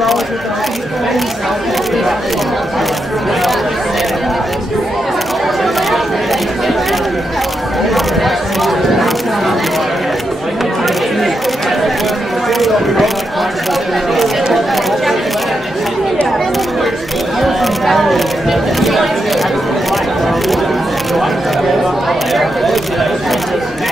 Bye.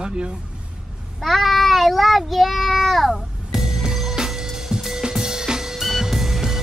Love you. Bye. Love you.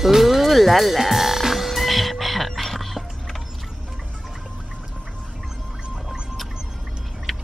Ooh la la.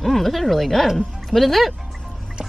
Mmm, this is really good. What is it?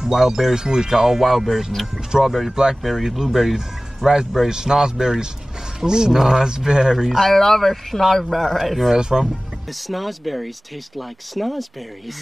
Wild berry smoothie. It's got all wild berries in there. Strawberries, blackberries, blueberries, raspberries, snozzberries. Snozzberries. I love a snozzberry. You know where that's from? The snozzberries taste like snozzberries.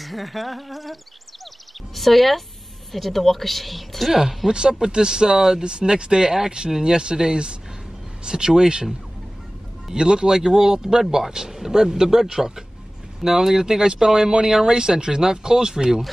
So yes, I did the walk of shame. Yeah. What's up with this uh this next day action in yesterday's situation? You look like you rolled off the bread box, the bread the bread truck. Now they're gonna think I spent all my money on race entries, not clothes for you.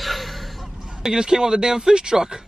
You just came off the damn fish truck.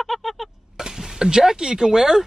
A jacket you can wear.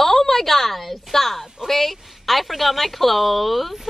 Oh my god, stop, okay? I forgot my clothes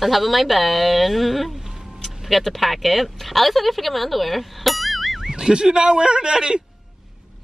on top of my bed. Forgot to pack it. At least I didn't forget my underwear. Because you're not wearing any. You're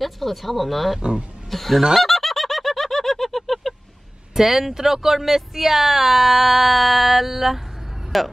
not supposed to tell them that. Oh. You're not? Centro Comercial.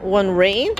One rain?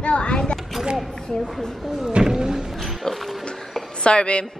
No, I got, I got two people. Oh. Sorry, babe.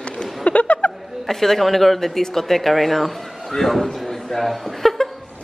I feel like I want to go to the discoteca right now. Yeah, something like that.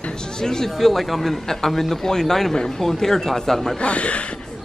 I seriously feel like I'm in I'm in Napoleon Dynamite. I'm pulling tater tots out of my pocket.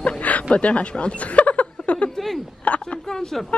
But they're hash browns. Same thing. Same concept.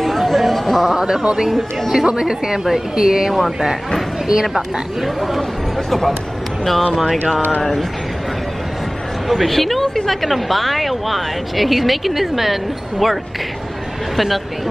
oh, they're holding, she's holding his hand, but he ain't want that. He ain't about that. That's no problem. Oh my god. No big He knows he's not gonna buy a watch, and he's making this man work for nothing.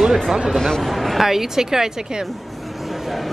Look at concept on that one. Alright, you take her, I take him.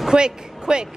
Quick, quick.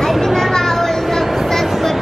I remember I was obsessed with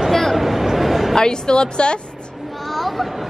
two. Are you still obsessed? No,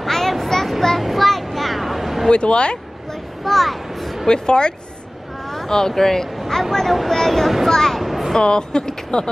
I am obsessed with flight now. With what? With farts. With farts? Huh? Oh, great. I want to wear your farts. Oh my god.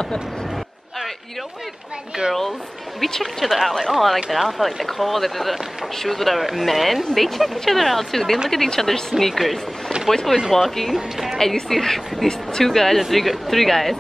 Alright, you know what? Girls, we check each other out like, oh, I like that outfit, like the da, da, shoes, whatever. Men, they check each other out too. They look at each other's sneakers. Boys, boys walking, and you see these two guys or three, three guys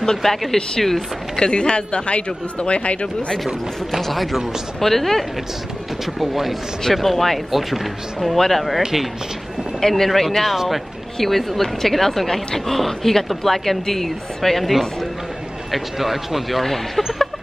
look back at his shoes because he has the Hydro Boost, the white Hydro Boost. Hydro Boost. What the hell's a Hydro Boost? What is it? It's the triple whites. Triple whites. Ultra Boost. Whatever. Caged. And then right Don't now, he was looking, checking out some guy. He's like, oh, he got the black MDs, right? MDs. No. X, the X1s, the R1s.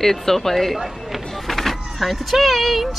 It's so funny. Time to change.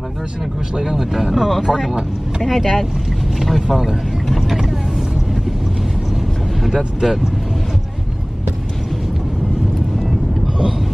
I've never seen a goose lay down like that. in Oh, the parking hi. lot. Say hi, Dad. My father. And that's dead.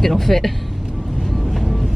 They don't fit.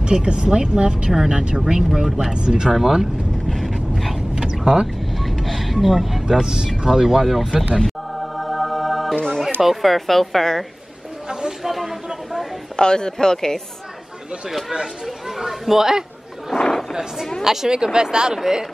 Take a slight left turn onto Ring Road West. Did you try them on? Huh? No. That's probably why they don't fit then. Faux fur, faux fur. Oh, this is a pillowcase. It looks like a vest. What? I should make a vest out of it.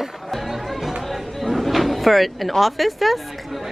For an office desk? Standing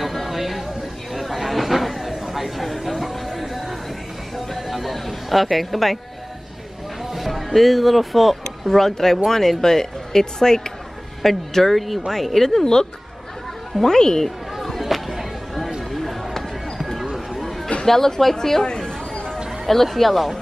up and playing. And if I had a high I love this. Okay, goodbye. This is a little full rug that I wanted, but it's like a dirty white. It doesn't look white. That looks white to you? It looks yellow.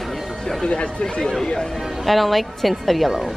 Because it has tints in it. I don't like tints of yellow.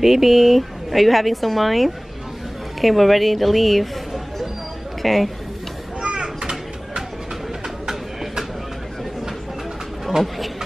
Baby, are you having some wine? Okay, we're ready to leave. Okay. Oh my god.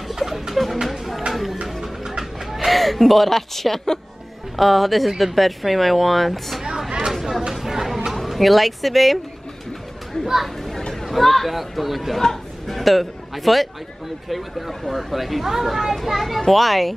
Borracha. Oh, this is the bed frame I want. You likes it, babe? I like that, don't like that. The I can- foot? I, I'm okay with that part, but I hate the foot Why?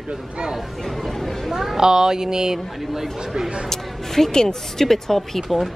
Because I'm tall. Oh, you need I need leg space. freaking stupid tall people.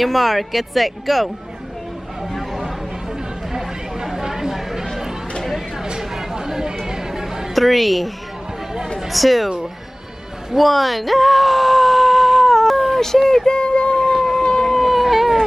Your mark, get set, go. Three, two, one. Ah, she did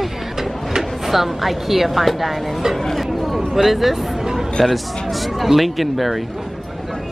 it! Some IKEA fine dining. What is this? That is lingonberry.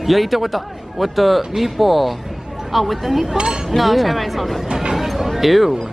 Yeah, eat that with the with the meatball. Oh, with the meatball? No, Yeah. try my sauce. Ew.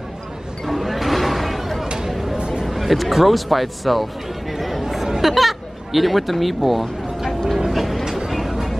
It's gross by itself. Eat it with the meatball.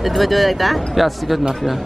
Do I do it like that? Yeah, it's good enough, yeah.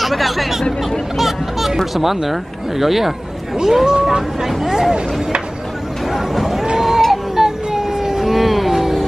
Oh my god, Put some on there. There you go, yeah.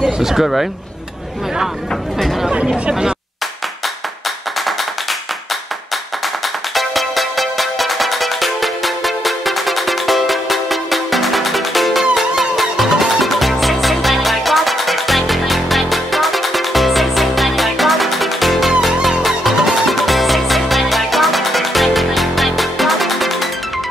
This is good, right? Oh my god.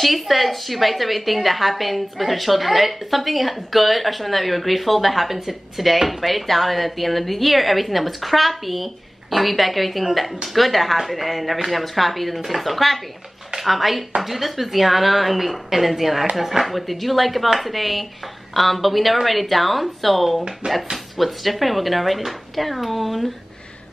She said she writes everything that happens with her children. Something good or something that we were grateful that happened to today. You write it down, and at the end of the year, everything that was crappy, you read back everything that good that happened, and everything that was crappy doesn't seem so crappy. Um, I do this with Ziana, and we and then Ziana asks us, "What did you like about today?" Um, but we never write it down, so that's what's different. We're gonna write it down.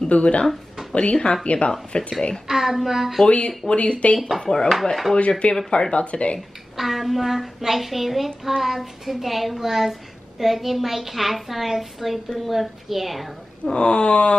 Buddha, what are you happy about for today? Um, uh, What were you What are you thankful for? What What was your favorite part about today? um, uh, my favorite part of today was building my castle and sleeping with you.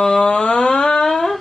Aww.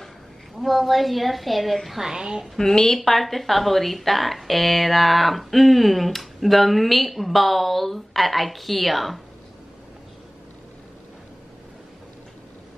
What was your favorite part? Mi parte favorita era mm, the meatballs at IKEA.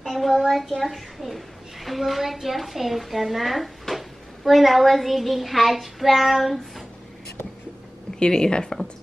And what was your favorite? What was your favorite, Donna? When I was eating hash browns. He didn't eat hash browns.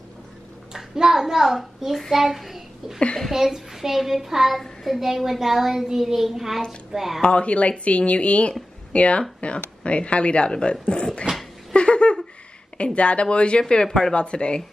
No, no. He said his favorite part today when I was eating hash browns. Oh, he liked seeing you eat. Yeah, yeah. I highly doubt it, but. and Dada, what was your favorite part about today?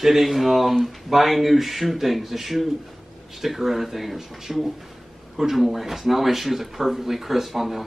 Getting, um, buying new shoe things, the shoe sticker and everything, or some shoe hoodrum I'm. So now my shoes look perfectly crisp on the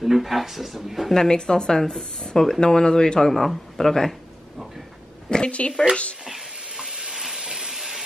the new pack system we have. That makes no sense. Well, No one knows what you're talking about, but okay. Okay. Cheapers?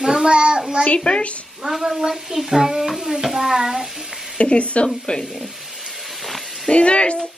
Mama, what? Cheapers? Mama, what he put in my butt? He's so crazy. Scissors.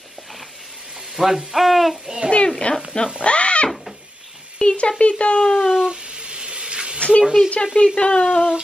Come on. There we go. No. Ah! Mi chapito. Mi, mi chapito.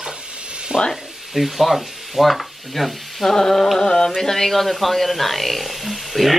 What? They clogged. Why? Again. Uh, mis amigos are calling it a night. Yeah.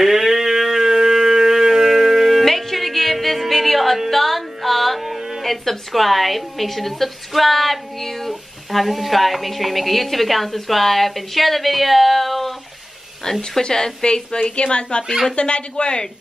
Make sure to give this video a thumbs up and subscribe. Make sure to subscribe if you haven't subscribed. Make sure you make a YouTube account, subscribe, and share the video on Twitter and Facebook. ¿Qué más, papi? What's the magic word?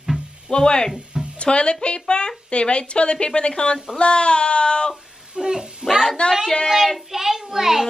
What word? Toilet paper? Say right toilet paper in the comments below. Buenas noches. Penguin.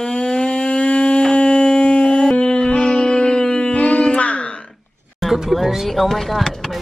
Mwah. Good peoples. Blurry. Oh my god. My,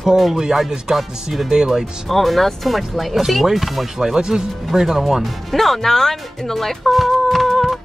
Holy, I just got to see the daylights. oh, now it's too much light. You That's see? way too much light. Let's just bring it down to one. No, now I'm in the light. Oh,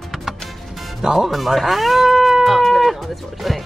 Now I'm in light. Ah. oh no, we go. This works. Okay.